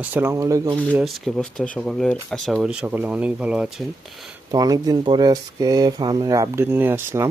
আসসালামু আলাইকুম ভিউয়ার্স, কি অবস্থা সকলের? আশা করি সকলে অনেক ভালো আছেন। তো অনেক দিন পরে আজকে ফার্মের আপডেট নিয়ে আসলাম।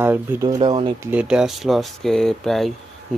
আর ভিডিওটা অনেক লেটে আসলো আজকে প্রায়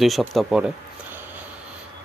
দুই সপ্তাহ পরে।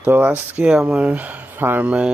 তো আজকে আমার ফার্মে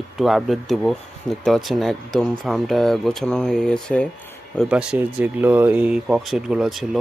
একটু আপডেট দেব। দেখতে পাচ্ছেন একদম ফার্মটা গোছানো হয়ে গেছে। ওই পাশে যেগুলো এই ককশেটগুলো ছিল,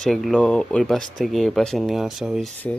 সেগুলো ওই পাশ থেকে এই পাশে নিয়ে আসা হয়েছে।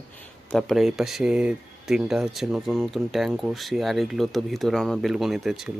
তারপরে এই পাশে তিনটা হচ্ছে নতুন নতুন ট্যাঙ্ক করছি আর এগুলো তো ভিতরে আমার বেলকনিতে ছিল।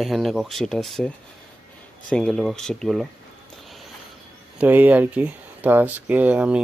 এখানে ককশিট আছে সিঙ্গেল ককশিটগুলো তো এই আর কি। তো আজকে আমি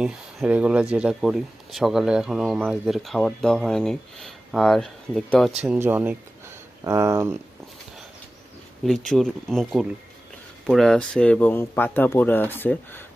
রেগুলার যেটা করি, সকালে এখনও মাছদের খাবার দেওয়া হয়নি। আর দেখতে পাচ্ছেন যে অনেক লিচুর মুকুল পড়ে আছে এবং পাতা পড়ে আছে।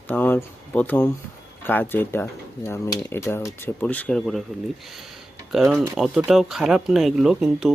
তো আমার প্রথম কাজ এটা, যে আমি এটা হচ্ছে পরিষ্কার করে ফেলি। কারণ অতটাও খারাপ না এগুলো, কিন্তু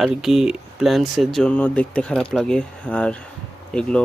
আর কি প্ল্যান্টসের জন্য দেখতে খারাপ লাগে। আর এগুলো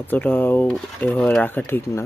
অতটাও এভাবে রাখা ঠিক না।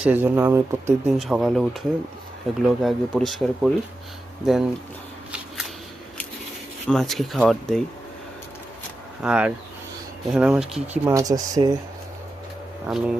সেজন্য আমি প্রত্যেকদিন সকালে উঠে এগুলোকে আগে পরিষ্কার করি দেন মাছকে খাবার দেই। আর এখানে আমার কি কি মাছ আছে, আমি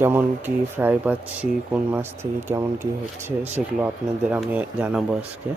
কেমন কি ফ্রাই পাচ্ছি, কোন মাছ থেকে কেমন কি হচ্ছে, সেগুলো আপনাদের আমি জানাব আজকে।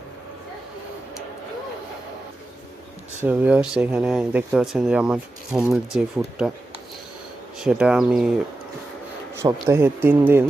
সো ভিউয়ার্স এখানে দেখতে পাচ্ছেন যে আমার হোমের যে ফুডটা সেটা আমি সপ্তাহে তিন দিন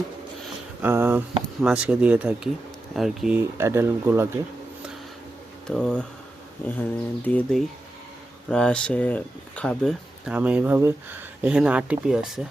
মাছকে দিয়ে থাকি, আর কি অ্যাডাল্টগুলোকে তো এখানে দিয়ে দেই ওরা এসে খাবে। আমি এভাবে, এখানে আরটিপি আছে।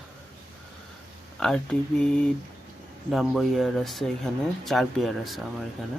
আরটিপি ডাম্বো ইয়ার আছে এখানে, চার পেয়ার আছে আমার এখানে।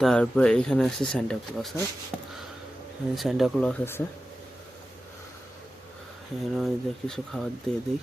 তারপর এখানে আছে স্যান্টা ক্লস হ্যাঁ? স্যান্টা ক্লস আছে। এখানে কিছু খাবার দিয়ে দিই।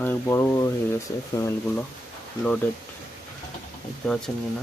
অনেক বড় হয়ে গেছে ফিমেলগুলো লোডেড দেখতে পাচ্ছেন কিনা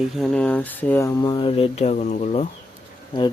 এইখানে আছে আমার রেড ড্রাগনগুলো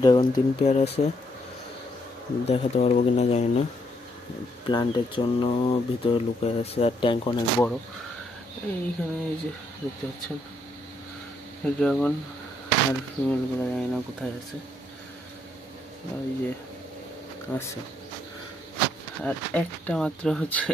ড্রাগন তিন পেয়ার আছে। দেখাতে পারব কিনা জানি না। প্লান্টের জন্য ভিতরে লুকায় আছে আর ট্যাঙ্ক অনেক বড়। এইখানে এই যে দেখতে পাচ্ছেন। ড্রাগন আর ফিমেলগুলো জানি না কোথায় আছে। ওই যে আছে। আর একটা মাত্র হচ্ছে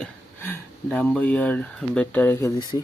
ডাম্বো ইয়ার বেডটা রেখে দিছি।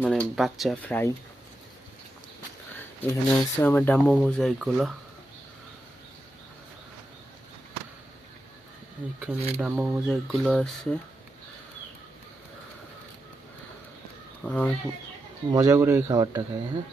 মানে বাচ্চা ফ্রাই এখানে আছে আমার ডাম্বো মোজাইকগুলো এখানে ডাম্বো মোজাইকগুলো আছে। মজা করে এই খাবারটা খায় হ্যাঁ?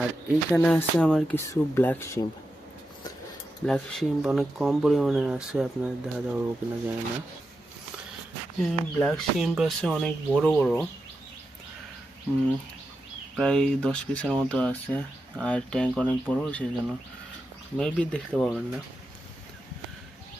আর এইখানে আছে আমার কিছু ব্ল্যাক শিম ব্ল্যাক শিম অনেক কম পরিমাণে আছে, আপনার দেখা যাব কিনা জানি না। ব্ল্যাক শিম্প আছে অনেক বড় বড়। প্রায় দশ পিসের মতো আছে, আর ট্যাঙ্ক অনেক বড় সেই জন্য মেবি দেখতে পাবেন না।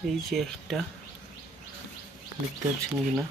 এই যে একটা, দেখতে পাচ্ছেন কিনা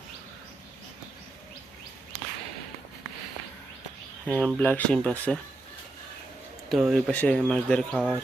হ্যাঁ ব্ল্যাক শিম্প আছে। তো এই পাশে মাছদের খাওয়ার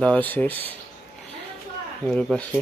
দাওয়া শেষ। এর পাশে।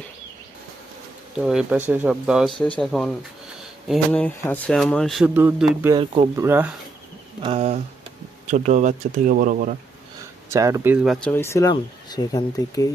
তো এই পাশে সব দাওয়া শেষ। এখন এখানে আছে আমার শুধু দুই পেয়ার কোবরা। ছোট বাচ্চা থেকে বড় করা। চার পিস বাচ্চা পাইছিলাম, সেখান থেকেই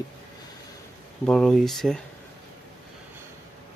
বড় হয়েছে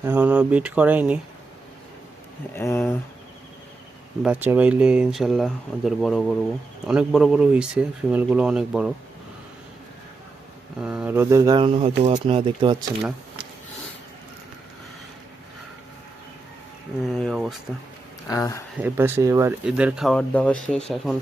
এখনও বিট করাইনি। বাচ্চা পাইলে ইনশাল্লাহ ওদের বড় করব। অনেক বড় বড় হয়েছে ফিমেলগুলো অনেক বড়। রোদের কারণে হয়তো আপনারা দেখতে পাচ্ছেন না। এই অবস্থা। আহ, এর পাশে এবার এদের খাবার দাওয়া শেষ। এখন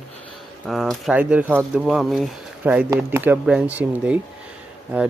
ফ্রাইদের খাবার দেবো। আমি ফ্রাইদের ডিকাপ ব্র্যান্ড সিম দেই।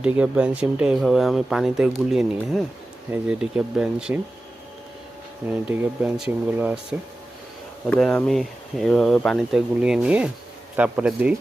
ডিকাপ ব্র্যান্ড সিমটা এভাবে আমি পানিতে গুলিয়ে নিই হ্যাঁ? এই যে ডিকাপ ব্র্যান্ড সিম। ডিকাপ ব্র্যান্ড সিমগুলো আছে। ওদের আমি এভাবে পানিতে গুলিয়ে নিয়ে তারপরে দিই।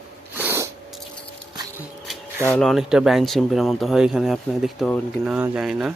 তাহলে অনেকটা ব্যান্ড সিম্পের মতো হয়। এখানে আপনারা দেখতে পাবেন কি না জানি না।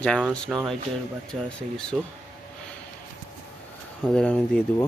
যেমন স্নো হোয়াইটের বাচ্চা আছে কিছু। ওদের আমি দিয়ে দেবো।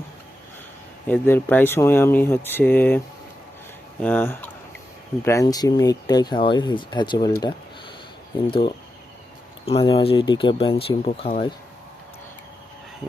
এদের প্রায় সময় আমি হচ্ছে সিম একটাই খাওয়াই হ্যাচেবেলটা কিন্তু মাঝে মাঝে এদিকে ব্র্যান্ড সিম্পও খাওয়াই।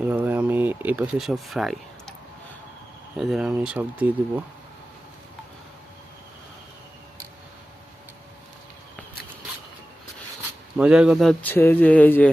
এভাবে আমি এই পাশে সব ফ্রাই। এদের আমি সব দিয়ে দেবো। মজার কথা হচ্ছে যে, এই যে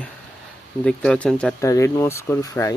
দেখতে পাচ্ছেন চারটা রেড মস্কোর ফ্রাই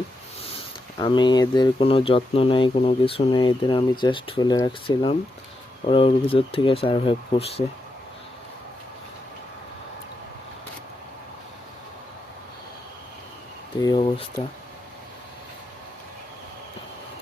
আমি এদের কোনো যত্ন নেই, কোনো কিছু নেই, এদের আমি জাস্ট ফেলে রাখছিলাম। ওরা ওর ভিতর থেকে সার্ভাইভ করছে। এই অবস্থা।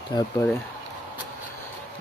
তারপরে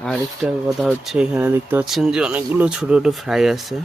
আরেকটা কথা হচ্ছে, এখানে দেখতে পাচ্ছেন যে অনেকগুলো ছোট ছোট ফ্রাই আছে।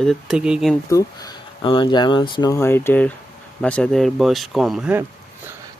এদের থেকেই কিন্তু আমার জার্মান স্নো হোয়াইটের বাচ্চাদের বয়স কম হ্যাঁ?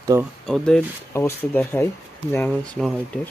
তো ওদের অবস্থা দেখাই, যেমন স্নো হোয়াইটের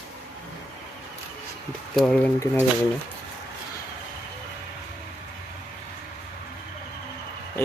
দেখতে পারবেন কিনা জানি না।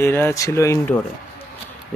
এরা ছিল ইনডোরে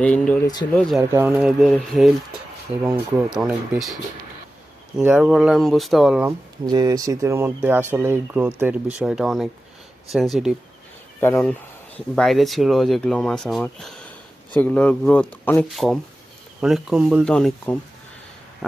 এই ইনডোরে ছিল, যার কারণে এদের হেলথ এবং গ্রোথ অনেক বেশি। যার ফলে আমি বুঝতে পারলাম যে শীতের মধ্যে আসলে গ্রোথের বিষয়টা অনেক সেন্সিটিভ কারণ বাইরে ছিল যেগুলো মাছ আমার, সেগুলোর গ্রোথ অনেক কম। অনেক কম বলতে অনেক কম।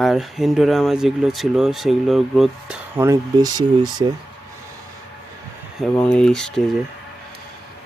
আর ইনডোরে আমার যেগুলো ছিল সেগুলোর গ্রোথ অনেক বেশি হয়েছে এবং এই স্টেজে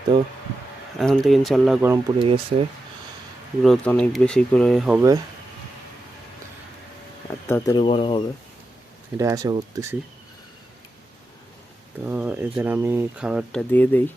তো এখন থেকে ইনশাল্লাহ গরম পড়ে গেছে গ্রোথ অনেক বেশি করে হবে আর তাড়াতাড়ি বড় হবে, এটা আশা করতেছি। তো এদের আমি খাবারটা দিয়ে দিই।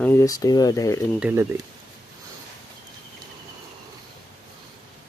আমি জাস্ট এবার ঢেলে দিই।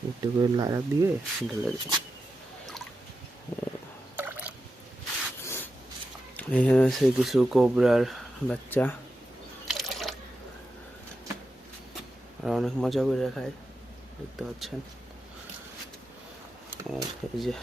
একটু করে লাড়া দিয়ে ঢেলে এখানে আছে কিছু কোবরার বাচ্চা। আর অনেক মজা করে খায়, দেখতে পাচ্ছেন। আর এই যে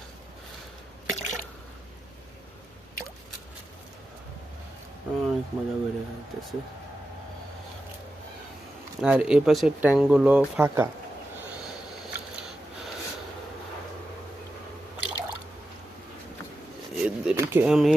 অনেক মজা করে খাইতেছে। আর এ পাশের ট্যাঙ্কগুলো ফাঁকা। এদেরকে আমি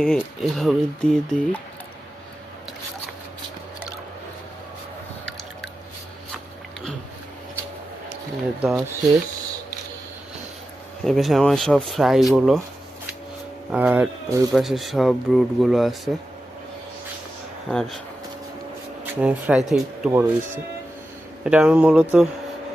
এভাবে দিয়ে দিই। দেওয়া শেষ। এ পাশে আমার সব ফ্রাইগুলো আর ওই পাশে সব ব্রুটগুলো আছে। আর ফ্রাই থেকে একটু বড় হয়েছে। এটা আমি মূলত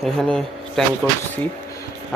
এখানে ট্যাঙ্ক করছি।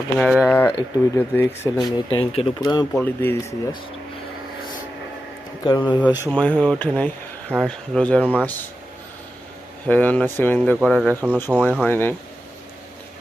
আপনারা একটু ভিডিওতে দেখছিলেন এই ট্যাঙ্কের উপরে আমি পলি দিয়ে দিছি জাস্ট কারণ ওইভাবে সময় হয়ে ওঠে নাই। আর রোজার মাস সেই জন্য সিমেন্ট করার এখনও সময় হয় নাই।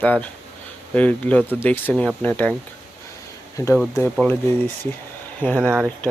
তার এইগুলো তো দেখছেনই আপনার ট্যাঙ্ক এটার মধ্যে পলি দিয়ে দিচ্ছি এখানে আরেকটা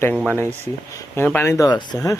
ট্যাঙ্ক বানাইছি। এখানে পানি দেওয়া আছে হ্যাঁ?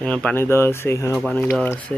এখানে পানি দেওয়া আছে, এখানেও পানি দেওয়া আছে।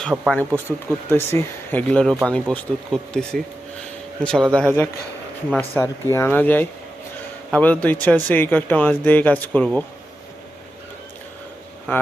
সব পানি প্রস্তুত করতেছি, এগুলোরও পানি প্রস্তুত করতেছি। ইনশাল্লাহ দেখা যাক মাছ আর কি আনা যায়। আপাতত ইচ্ছা আছে এই কয়েকটা মাছ দিয়ে কাজ করব।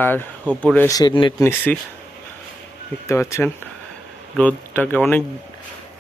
আর উপরে শেড নেট নিচ্ছি দেখতে পাচ্ছেন, রোদটাকে অনেক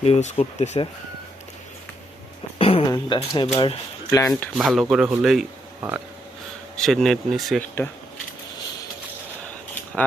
ইউজ করতেছে। এবার প্ল্যান্ট ভালো করে হলেই হয়। শেড নেট নিচ্ছি একটা।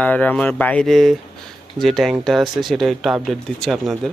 আর আমার বাইরে যে ট্যাঙ্কটা আছে সেটা একটু আপডেট দিচ্ছি আপনাদের।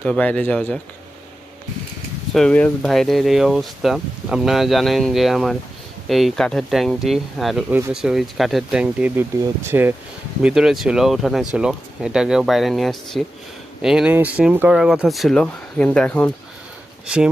তো বাইরে যাওয়া যাক। সো বাইরের এই অবস্থা। আপনারা জানেন যে আমার এই কাঠের ট্যাঙ্কটি আর ওই পাশে ওই কাঠের ট্যাঙ্কটি দুটি হচ্ছে ভিতরে ছিল, উঠানে ছিল। এটাকেও বাইরে নিয়ে আসছি। এখানে সিম করার কথা ছিল, কিন্তু এখন সিম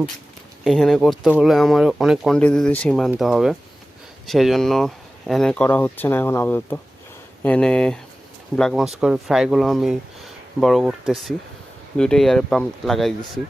এখানে করতে হলে আমার অনেক কোয়ান্টিটিতে সিম আনতে হবে। সেই জন্য এনে করা হচ্ছে না এখন আপাতত। এনে ব্ল্যাক মস্কোর ফ্রাইগুলো আমি বড় করতেছি। দুইটা এয়ার পাম্প লাগাই দিছি।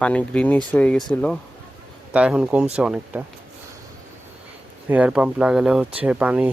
পানি গ্রিনিশ হয়ে গেছিল, তা এখন কমছে অনেকটা। এয়ার পাম্প লাগালে হচ্ছে পানি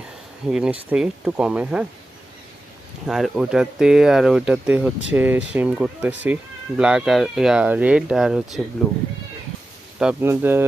গ্রিনিশ থেকে একটু কমে হ্যাঁ? আর ওইটাতে আর ওইটাতে হচ্ছে সিম করতেছি ব্ল্যাক আর রেড আর হচ্ছে ব্লু তো আপনাদের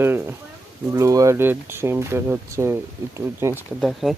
ব্লু আর রেড সিমটার হচ্ছে একটু জিনিসটা দেখায়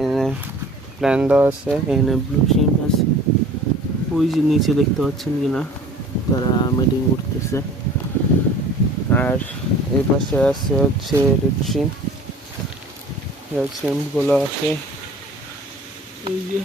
এখানে প্ল্যান দেওয়া আছে এখানে ব্লু সিম আছে। ওই যে নিচে দেখতে পাচ্ছেন কিনা, তারা মিটিং করতেছে। আর এই পাশে আছে হচ্ছে রেড সিম সিমগুলো আছে। এই যে।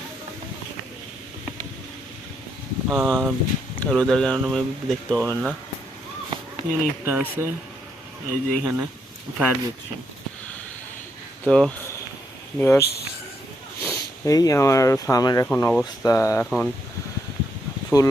রোদের কারণে দেখতে পাবেন না। এখানে একটা আছে। এই যে এখানে ফায়ার রেড তো এই আমার ফার্মের এখন অবস্থা। এখন ফুল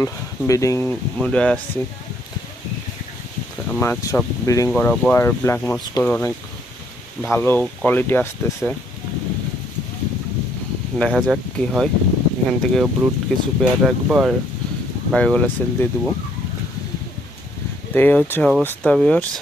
ব্রিডিং মুডে আসছি মাছ সব ব্রিডিং করাবো আর ব্ল্যাক মস্কোর অনেক ভালো কোয়ালিটি আসতেছে। দেখা যাক কি হয়। এখান থেকে ব্রুট কিছু পেয়ার রাখব আর বাকিগুলো সেল দিয়ে দেবো। তো এই হচ্ছে অবস্থা ভিউয়ার্স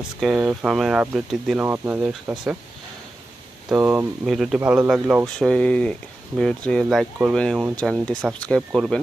আজকে ফার্মের আপডেটটি দিলাম আপনাদের কাছে। তো ভিডিওটি ভালো লাগলে অবশ্যই ভিডিওটি লাইক করবেন এবং চ্যানেলটি সাবস্ক্রাইব করবেন।